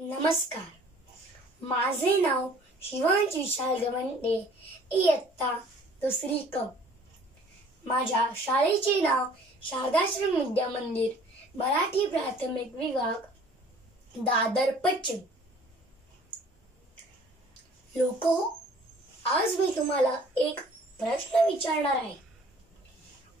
नमस्कार. माझे नाव शिवांश विशाल गवंडे इयत्ता दुसरी क. माझ्या शाळेचे नाव शारदाश्रम विद्या मंदिर मराठी प्राथमिक विभाग दादर पश्चिम. लोक आज मी तुम्हाला एक प्रश्न विचारणार आहे.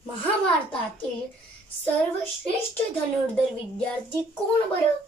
महाभारतातील सर्वश्रेष्ठ धनुर्धर विद्यार्थी कोण बरं?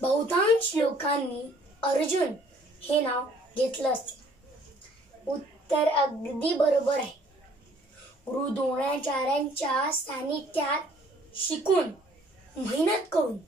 बहुतांश लोकांनी अर्जुन हे नाव घेतलं असते. उत्तर अगदी बरोबर आहे. गुरु द्रोणाचार्यांच्या सानिध्यात शिकून मेहनत करून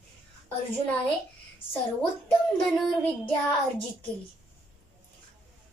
अर्जुनाने सर्वोत्तम धनुर्विद्या अर्जित केली.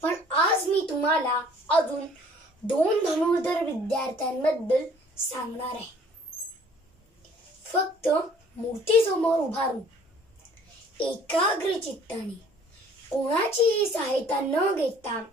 पण आज मी तुम्हाला अजून दोन धनुर्धर विद्यार्थ्यांबद्दल सांगणार आहे. फक्त मूर्तीसमोर उभारून एकाग्र चित्ताने कोणाचीही सहायता न घेता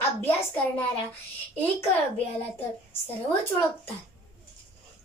अभ्यास करणाऱ्या एकलव्याला तर सर्वच ओळखतात.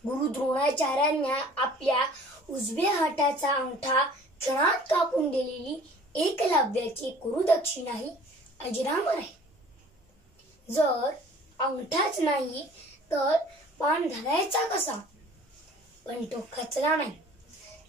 गुरु द्रोणाचार्यांना आपल्या उजव्या हाताचा अंगठा क्षणात कापून दिलेली एकलव्याची गुरुदक्षिणा ही अजरामर आहे. जर अंगठाच नाही तर पान धरायचा कसा? पण तो खचला नाही.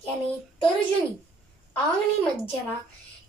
याने तर्जनी आणि मध्यमा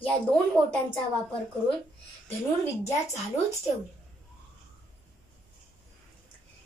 या दोन बोटांचा वापर करून धनुर्विद्या चालूच ठेवली.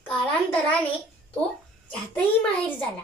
कालांतराने तो त्यातही माहीर झाला.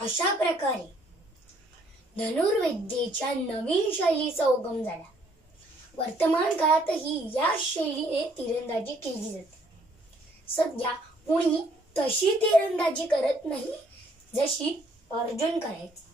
अशा प्रकारे धनुर्विद्येच्या नवीन शैलीचा उगम झाला. वर्तमान काळातही या शैलीने तिरंदाजी केली जाते. सध्या कोणी तशी तिरंदाजी करत नाही जशी अर्जुन करायची.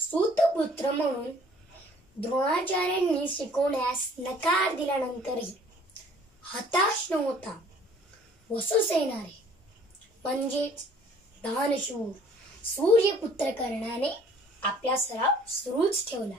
सूतपुत्र म्हणून द्रोणाचार्यांनी शिकवण्यास नकार दिल्यानंतरही हताश न होता वसुसेनारे म्हणजेच दानशूर सूर्यपुत्र कर्णाने आपला सराव सुरूच ठेवला.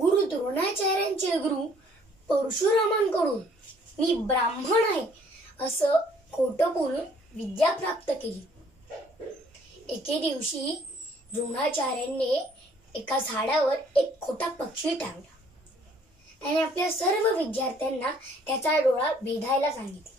गुरु द्रोणाचार्यांचे गुरु परशुरामांकडून मी ब्राह्मण आहे असं खोटं बोलून विद्या प्राप्त केली. एके दिवशी द्रोणाचार्यांनी एका झाडावर एक खोटा पक्षी टांगला. आणि आपल्या सर्व विद्यार्थ्यांना त्याचा डोळा भेदायला सांगितला.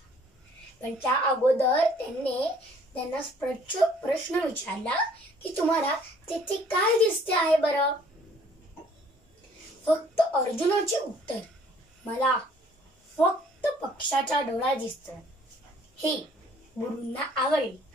पण त्या अगोदर त्यांनी त्यांना प्रच प्रश्न विचारला की तुम्हाला तेथे काय दिसते आहे बरं? फक्त अर्जुनाचे उत्तर मला फक्त पक्षाचा डोळा दिसतो हे गुरूंना आवडले.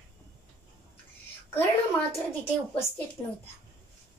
कर्ण मात्र तिथे उपस्थित नव्हता.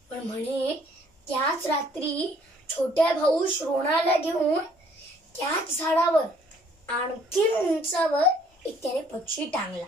पण म्हणे त्याच रात्री छोट्या भाऊ श्रोणाला घेऊन त्याच झाडावर आणखी उंचावर एक त्याने पक्षी टांगला.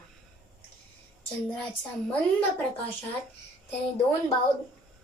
चंद्राच्या मंद प्रकाशात त्याने दोन भाव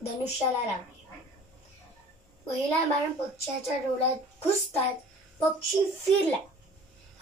धनुष्याला लावले पहिला बाण पक्षाच्या डोळ्यात घुसतात पक्षी फिरला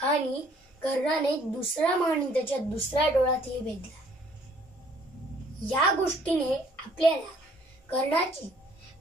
आणि कर्णाने दुसरा माणी त्याच्या दुसऱ्या डोळ्यातही भेदला या गोष्टीने आपल्याला कर्णाची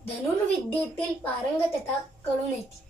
धनुर्विद्येतील पारंगतता कळून येते.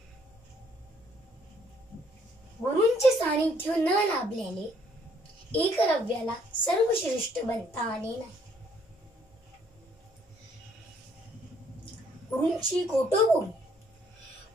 गुरूंचे सानिध्य न लाभल्याने एकलव्याला सर्वश्रेष्ठ बनता आले नाही. गुरूंची खोटं बोल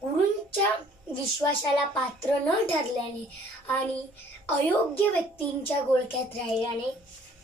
गुरूंच्या विश्वासाला पात्र न ठरल्याने आणि अयोग्य व्यक्तींच्या गोळक्यात राहिल्याने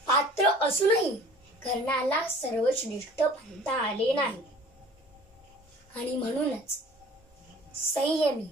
पात्र असूनही कर्णाला सर्वश्रेष्ठ म्हणता आले नाही. आणि म्हणूनच संयमी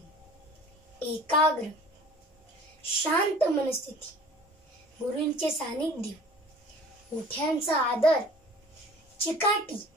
एकाग्र शांत मनस्थिती गुरूंचे सानिध्य मोठ्यांचा आदर चिकाटी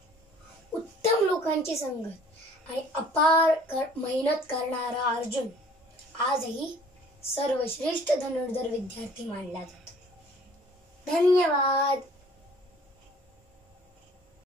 उत्तम लोकांची संगत आणि अपार कर, मेहनत करणारा अर्जुन आजही सर्वश्रेष्ठ धनुर्धर विद्यार्थी मानला जातो. धन्यवाद!